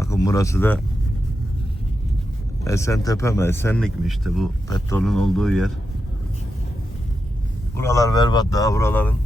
Bakın burası da Esentepe mi? Esenlik mi işte bu petrolün olduğu yer. Buralar berbat daha buraların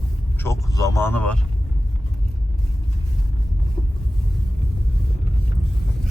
çok zamanı var.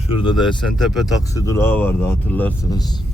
Şurada da Esentepe taksi durağı vardı hatırlarsınız.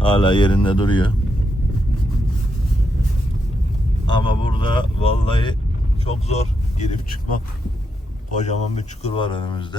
Hala yerinde duruyor. Ama burada vallahi çok zor girip çıkmak. Kocaman bir çukur var önümüzde.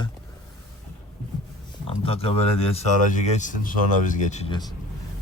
Antakya Belediyesi aracı geçsin sonra biz geçeceğiz.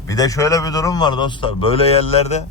Bir de şöyle bir durum var dostlar. Böyle yerlerde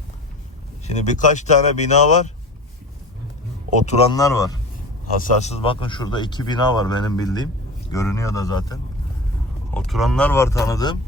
şimdi birkaç tane bina var. Oturanlar var. Hasarsız bakın şurada iki bina var benim bildiğim. Görünüyor da zaten. Oturanlar var tanıdığım.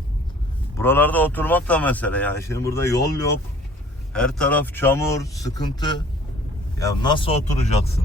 Buralarda oturmak da mesele yani. Şimdi burada yol yok. Her taraf çamur, sıkıntı. Ya nasıl oturacaksın?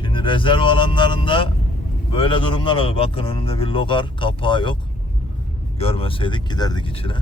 Şimdi rezerv alanlarında böyle durumlar oluyor. Bakın önümde bir logar kapağı yok. Görmeseydik giderdik içine.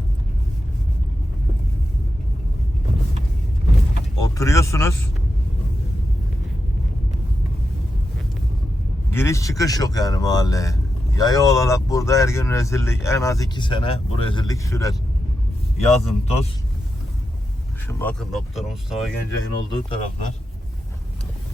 Oturuyorsunuz. Giriş çıkış yok yani mahalleye. Yaya olarak burada her gün rezillik en az iki sene bu rezillik sürer. Yazın toz. Şimdi bakın Doktor Mustafa Gencay'ın olduğu taraflar.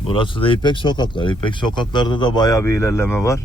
Burası da İpek Sokaklar. İpek Sokaklarda da bayağı bir ilerleme var.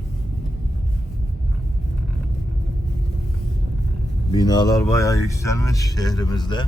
Binalar bayağı yükselmiş şehrimizde.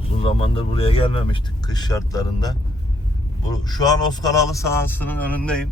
Uzun zamandır buraya gelmemiştik kış şartlarında. Şu an Oscar Halı sahasının önündeyim.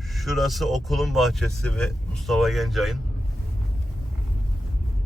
Şurası okulun bahçesi ve Mustafa Gencay'ın.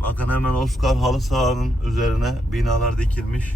Bakın hemen Oscar halı sahanın üzerine binalar dikilmiş.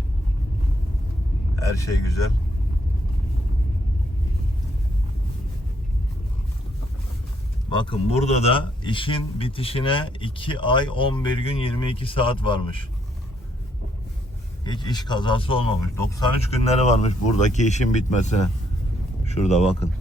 Her şey güzel. Bakın burada da işin bitişine 2 ay 11 gün 22 saat varmış. Hiç iş kazası olmamış. 93 günleri varmış buradaki işin bitmesine. Şurada bakın.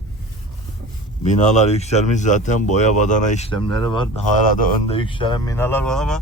Binalar yükselmiş zaten boya badana işlemleri var. Hala da önde yükselen binalar var ama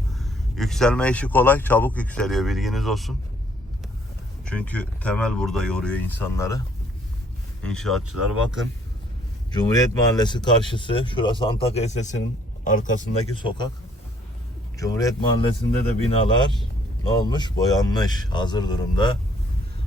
yükselme işi kolay. Çabuk yükseliyor bilginiz olsun. Çünkü temel burada yoruyor insanları. İnşaatçılar bakın. Cumhuriyet Mahallesi karşısı. Şurası Antakya Lisesi'nin arkasındaki sokak. Cumhuriyet Mahallesi'nde de binalar ne olmuş? Boyanmış. Hazır durumda.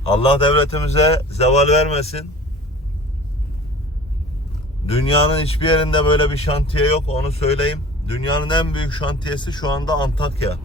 Allah devletimize zeval vermesin. Dünyanın hiçbir yerinde böyle bir şantiye yok onu söyleyeyim. Dünyanın en büyük şantiyesi şu anda Antakya.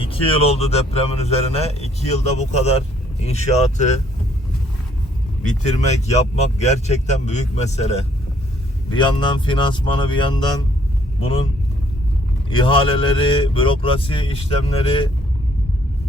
İki yıl oldu depremin üzerine. İki yılda bu kadar inşaatı bitirmek, yapmak gerçekten büyük mesele. Bir yandan finansmanı, bir yandan bunun ihaleleri, bürokrasi işlemleri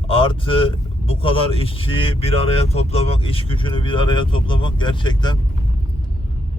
artı bu kadar işçiyi bir araya toplamak, iş gücünü bir araya toplamak gerçekten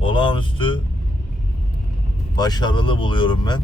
olağanüstü başarılı buluyorum ben.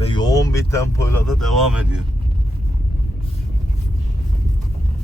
Ve yoğun bir tempoyla da devam ediyor.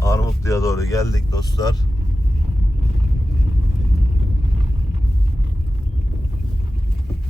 Armutlu'ya doğru geldik dostlar.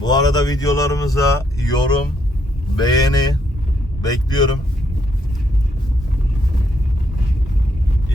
Bu arada videolarımıza yorum, beğeni bekliyorum.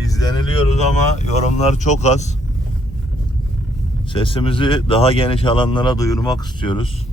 izleniliyoruz ama yorumlar çok az. Sesimizi daha geniş alanlara duyurmak istiyoruz.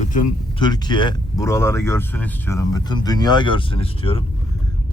Bütün Türkiye buraları görsün istiyorum. Bütün dünya görsün istiyorum.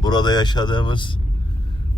Burada yaşadığımız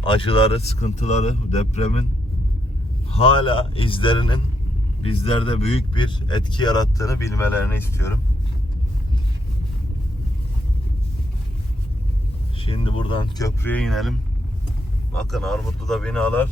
acıları, sıkıntıları, depremin hala izlerinin bizlerde büyük bir etki yarattığını bilmelerini istiyorum. Şimdi buradan köprüye inelim. Bakın Armutlu'da binalar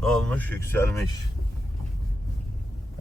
ne olmuş? Yükselmiş.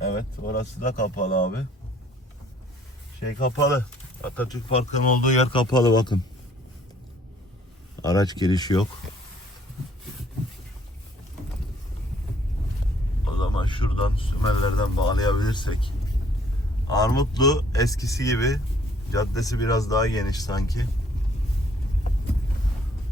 Evet orası da kapalı abi. Şey kapalı. Atatürk Parkı'nın olduğu yer kapalı bakın. Araç girişi yok. O zaman şuradan Sümerlerden bağlayabilirsek. Armutlu eskisi gibi. Caddesi biraz daha geniş sanki.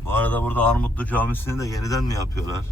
Bu arada burada Armutlu Camisi'ni de yeniden mi yapıyorlar?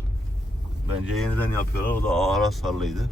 Bence yeniden yapıyorlar. O da ağır hasarlıydı.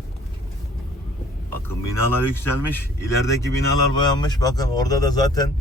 Bakın binalar yükselmiş. İlerideki binalar boyanmış. Bakın orada da zaten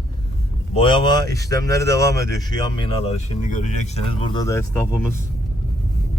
boyama işlemleri devam ediyor. Şu yan binalar. Şimdi göreceksiniz burada da esnafımız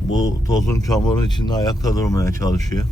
Bu tozun çamurun içinde ayakta durmaya çalışıyor.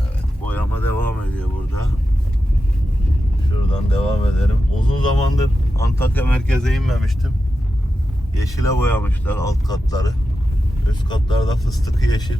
Evet, boyama devam ediyor burada. Şuradan devam edelim. Uzun zamandır Antakya merkeze inmemiştim. Yeşile boyamışlar alt katları. Üst katlarda fıstık yeşil.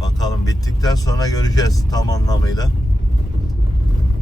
Bakalım bittikten sonra göreceğiz tam anlamıyla.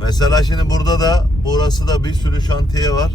Mesela şimdi burada da burası da bir sürü şantiye var.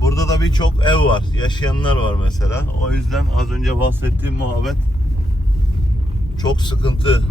Burada da birçok ev var. Yaşayanlar var mesela. O yüzden az önce bahsettiğim muhabbet çok sıkıntı.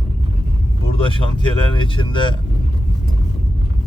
Burada şantiyelerin içinde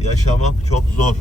yaşamak çok zor.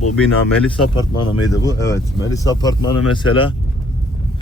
Bu bina Melis Apartmanı mıydı bu? Evet. Melis Apartmanı mesela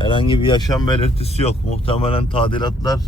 herhangi bir yaşam belirtisi yok. Muhtemelen tadilatlar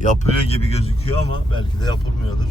yapılıyor gibi gözüküyor ama belki de yapılmıyordur.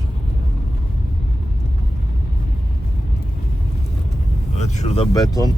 Evet şurada beton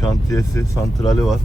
şantiyesi, santrali var.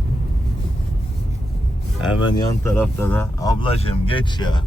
Hemen yan tarafta da ablacığım geç ya.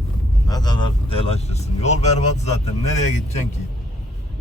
Ne kadar telaşlısın. Yol berbat zaten. Nereye gideceksin ki?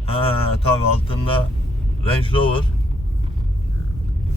Ha tabi altında Range Rover.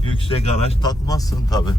Yüksek araç takmazsın tabi.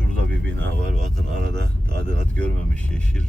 Şurada bir bina var. Bakın arada tadilat görmemiş yeşil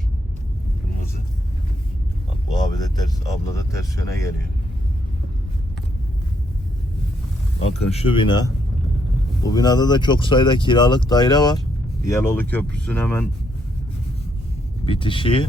kırmızı. Bak bu abi de ters, abla da ters yöne geliyor. Bakın şu bina. Bu binada da çok sayıda kiralık daire var. Yalolu Köprüsü'nün hemen bitişiği.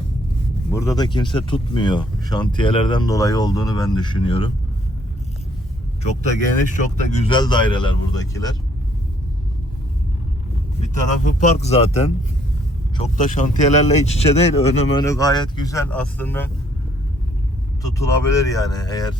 Burada da kimse tutmuyor. Şantiyelerden dolayı olduğunu ben düşünüyorum. Çok da geniş, çok da güzel daireler buradakiler. Bir tarafı park zaten. Çok da şantiyelerle iç içe değil. Önü önü gayet güzel. Aslında tutulabilir yani eğer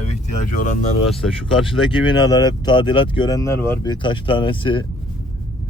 ev ihtiyacı olanlar varsa. Şu karşıdaki binalar hep tadilat görenler var. Bir taş tanesi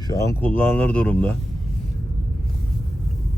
şu an kullanılır durumda.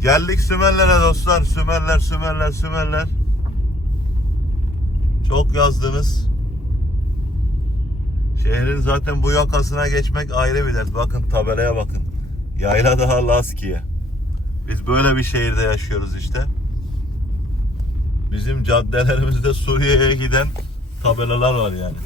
Geldik Sümerlere dostlar. Sümerler, Sümerler, Sümerler. Çok yazdınız. Şehrin zaten bu yakasına geçmek ayrı bir dert. Bakın tabelaya bakın. Yayla daha Laskiye. Biz böyle bir şehirde yaşıyoruz işte. Bizim caddelerimizde Suriye'ye giden tabelalar var yani.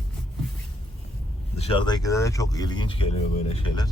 Dışarıdakilere çok ilginç geliyor böyle şeyler.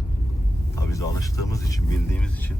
Tabii biz alıştığımız için, bildiğimiz için.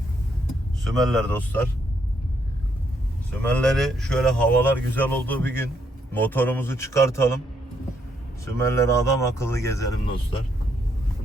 Sümerler dostlar. Sümerleri şöyle havalar güzel olduğu bir gün motorumuzu çıkartalım. Sümerleri adam akıllı gezelim dostlar.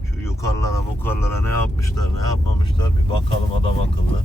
Şu yukarılara mukarlara ne yapmışlar ne yapmamışlar bir bakalım adam akıllı.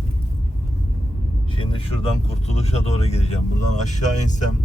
Şimdi şuradan kurtuluşa doğru gideceğim. Buradan aşağı insem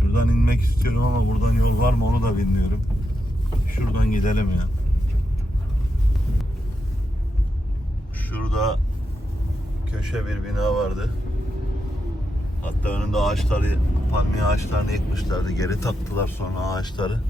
şuradan inmek istiyorum ama buradan yol var mı onu da bilmiyorum. Şuradan gidelim ya. Şurada köşe bir bina vardı. Hatta önünde ağaçları, palmiye ağaçlarını yıkmışlardı. Geri taktılar sonra ağaçları.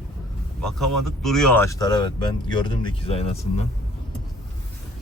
Bakamadık duruyor ağaçlar evet. Ben gördüm dikiz aynasından.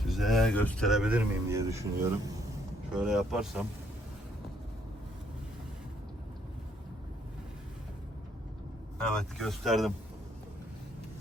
Size gösterebilir miyim diye düşünüyorum. Şöyle yaparsam. Evet gösterdim.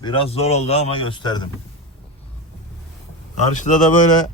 Biraz zor oldu ama gösterdim. Karşıda da böyle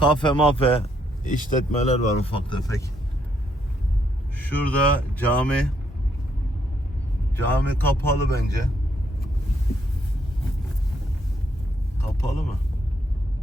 kafe mafe işletmeler var ufak tefek. Şurada cami. Cami kapalı bence. Kapalı mı?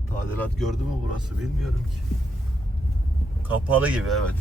Tadilat gördü mü burası bilmiyorum ki. Kapalı gibi evet.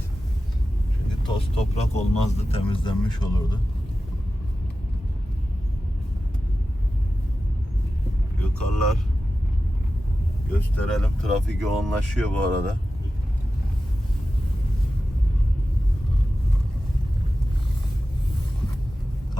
Çünkü toz toprak olmazdı temizlenmiş olurdu. Yukarılar gösterelim. Trafik yoğunlaşıyor bu arada.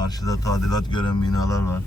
Karşıda tadilat gören binalar var.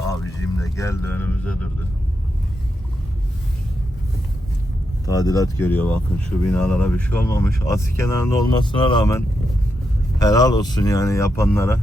Abicim de geldi önümüze durdu. Tadilat görüyor bakın şu binalara bir şey olmamış. Asi kenarında olmasına rağmen helal olsun yani yapanlara.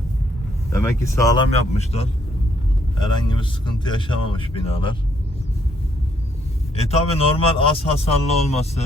Demek ki sağlam yapmışlar. Herhangi bir sıkıntı yaşamamış binalar. E tabi normal az hasarlı olması,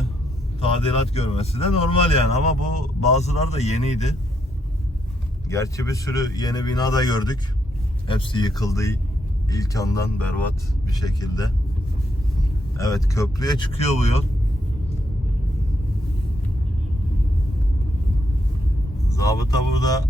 tadilat görmesi de normal yani ama bu bazıları da yeniydi. Gerçi bir sürü yeni bina da gördük. Hepsi yıkıldı ilk andan berbat bir şekilde. Evet köprüye çıkıyor bu yol. Zabıta burada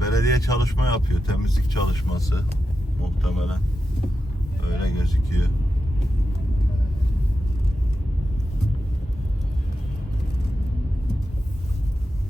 belediye çalışma yapıyor. Temizlik çalışması muhtemelen. Öyle gözüküyor.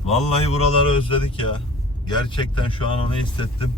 Vallahi buraları özledik ya. Gerçekten şu an onu hissettim.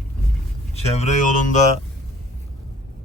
Çevre yolunda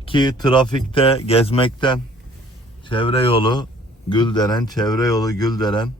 ki trafikte gezmekten çevre yolu Gülderen, çevre yolu Gülderen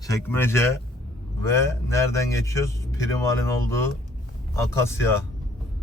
Çekmece ve nereden geçiyoruz? Primal'in olduğu Akasya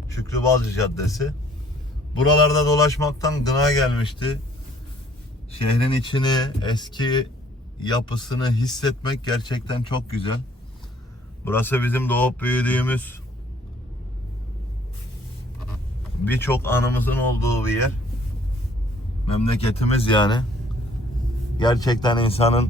Şükrü Balcı Caddesi. Buralarda dolaşmaktan gına gelmişti. Şehrin içini, eski yapısını hissetmek gerçekten çok güzel. Burası bizim doğup büyüdüğümüz birçok anımızın olduğu bir yer. Memleketimiz yani. Gerçekten insanın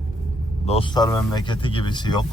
dostlar memleketi gibisi yok.